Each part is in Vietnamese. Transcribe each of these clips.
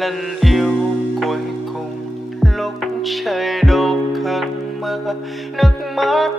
lần yêu cuối cùng lúc trời đổ cơn mưa nước mắt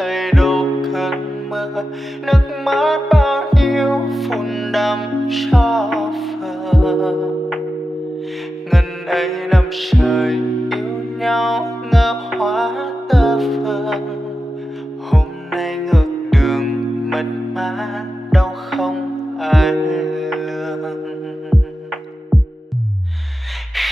trời đổ khăn mưa nước mắt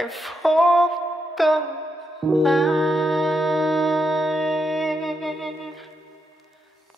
hạnh phúc tương lai.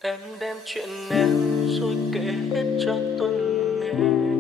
Em đem chuyện em rồi kể hết cho tôi nghe.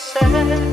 said.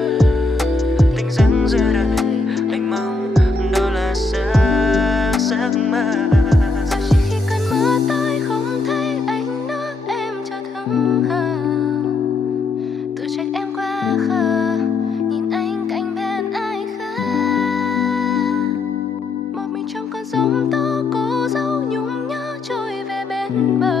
Trôi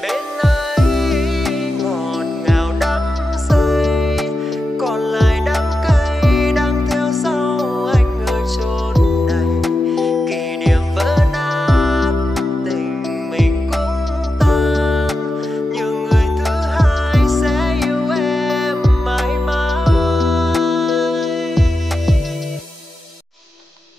baby.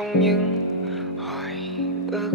Trong những hồi ức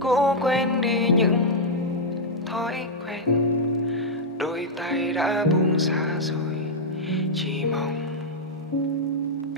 cố quên đi những thói quen. Đôi tay đã buông xa rồi, chỉ mong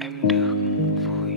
em được vui.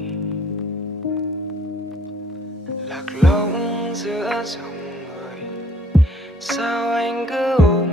Lạc lõng giữa dòng người, sao anh cứ ôm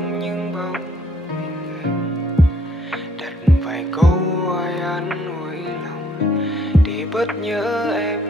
để nhớ em.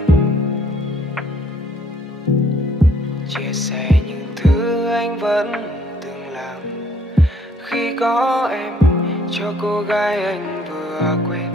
Chia sẻ những thứ anh vẫn từng làm. Khi có em, cho cô gái anh vừa quen.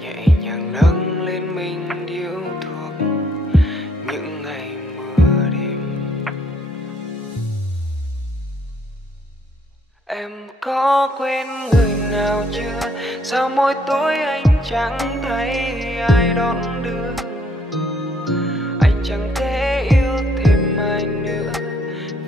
Nhẹ nhàng nâng lên mình điếu thuốc những ngày mưa đêm. Em có quên người nào chưa? Sao mỗi tối anh chẳng thấy ai đón đưa? Anh chẳng thể yêu thêm ai nữa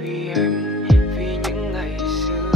vì em, vì những ngày xưa.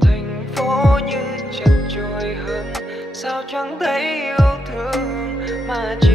Thành phố như chật chội hơn, sao chẳng thấy yêu thương mà chỉ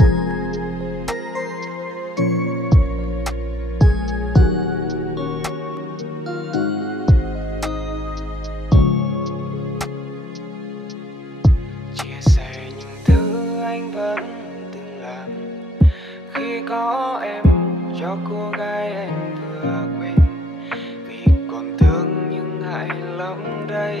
đây,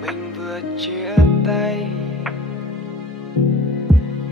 mình vừa chia tay.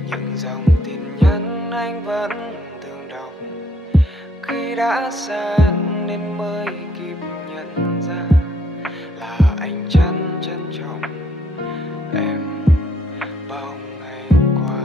Những dòng tin nhắn anh vẫn thường đọc. Khi đã xa nên mới kịp nhận ra là anh chân trân trọng em bao ngày qua.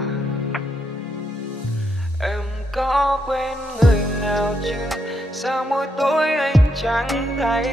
Em có quên người nào chưa? Sao mỗi tối anh chẳng thấy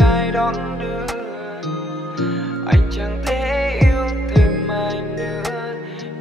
ai đón chẳng thể yêu thêm ai nữa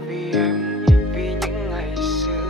vì em, vì những ngày xưa.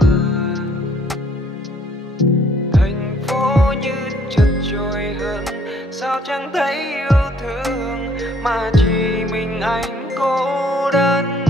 Thành phố như chợt trôi hơn, sao chẳng thấy yêu thương mà chỉ mình anh cô đơn?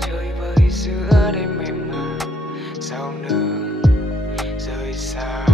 Trời vơi giữa đêm em mà sao nỡ rời xa?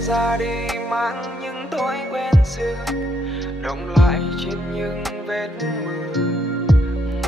Ra đi mang thói quen xưa đóng lại trên những vết mưa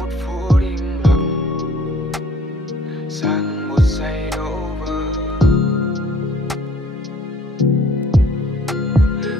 một phố đêm lặng, sang một giây đổ vỡ.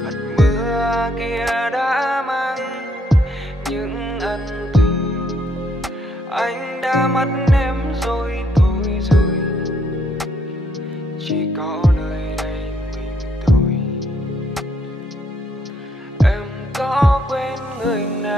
Hạt mưa kia đã mang những ân tình. Anh đã mất em rồi thôi rồi. Chỉ còn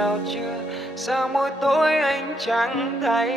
sao chưa? Sao mỗi tối anh chẳng thấy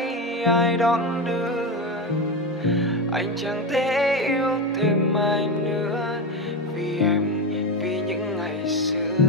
ai đón đưa? Anh chẳng thể yêu thêm ai nữa vì em, vì những ngày xưa.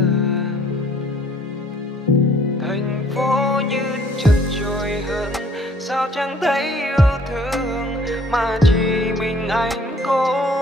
Thành phố như chật trôi hơn sao chẳng thấy yêu thương? Mà chỉ mình anh cô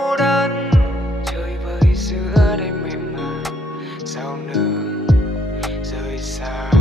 xa.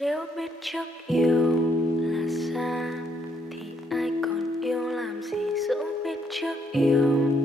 Nếu biết trước yêu là xa, thì ai còn yêu làm gì? Dẫu biết trước yêu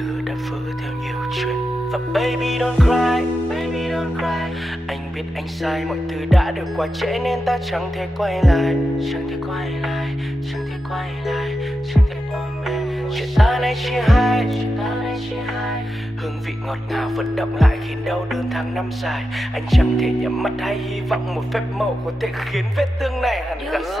chẳng thể quay lại chẳng thể quay lại chẳng thể quay lại chẳng thể ôm em. Chuyện ta nay chia hai chuyện ta nay chia hai. Hương vị ngọt ngào vẫn động lại khi đau đớn tháng năm dài. Anh chẳng thể nhắm mắt hay hy vọng một phép màu có thể khiến vết thương này hẳn gắn lại.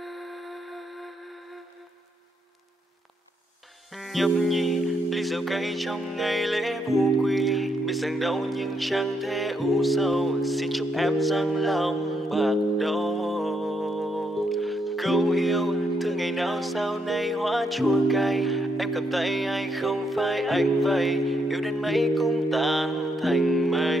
quá chua cay. Em cầm tay ai không phải anh vậy. Yêu đến mấy cũng tan thành mây.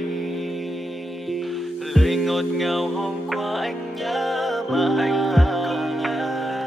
Lời ngọt ngào hôm qua anh nhớ mà anh vẫn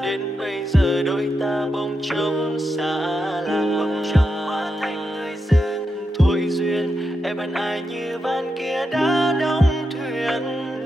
đến bây giờ đôi ta bỗng trống xa lạ. Bỗng trống hóa thành người dưng thôi duyên. Em bạn ai như ván kia đã đóng thuyền.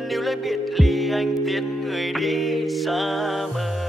Nếu lấy biệt ly anh tiễn người đi xa mờ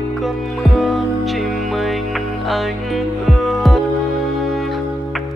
mỗi cơn mưa chỉ mình anh ướt.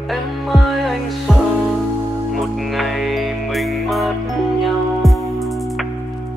Em ơi, anh sợ một ngày mình mất nhau.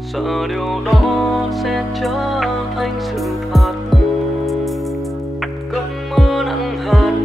Sợ điều đó sẽ trở thành sự thật. Cơn mưa nặng hạt,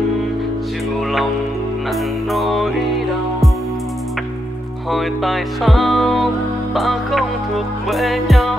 dịu lòng nặng nỗi đau. Hỏi tại sao ta không thuộc về nhau?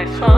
my phone.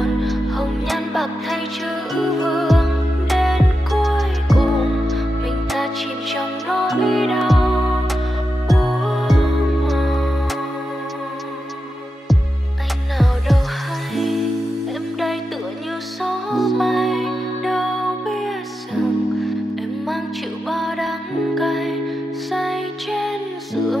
rượu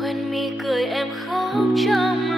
huyền mi cười em khóc trong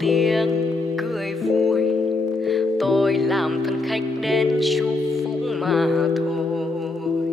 tiếng cười vui. Tôi làm thân khách đến chúc phúc mà thôi.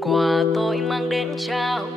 Quà tôi mang đến trao,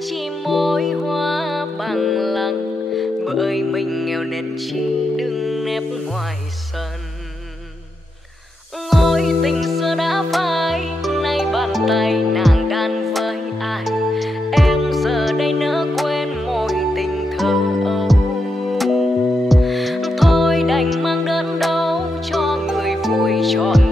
chỉ mỗi hoa bằng lăng bởi mình nghèo nên chi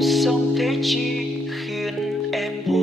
sống thế chi khiến em buồn?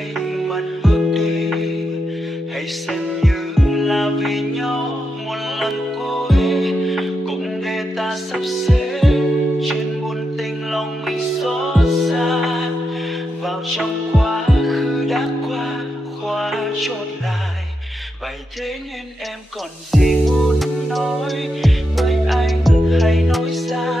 vậy thế nên em còn gì muốn nói? Với anh hay nói ra.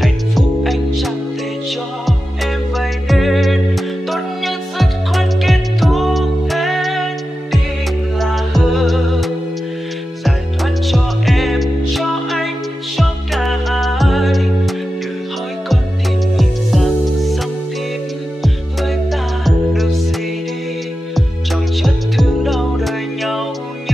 Hạnh phúc anh chẳng thể cho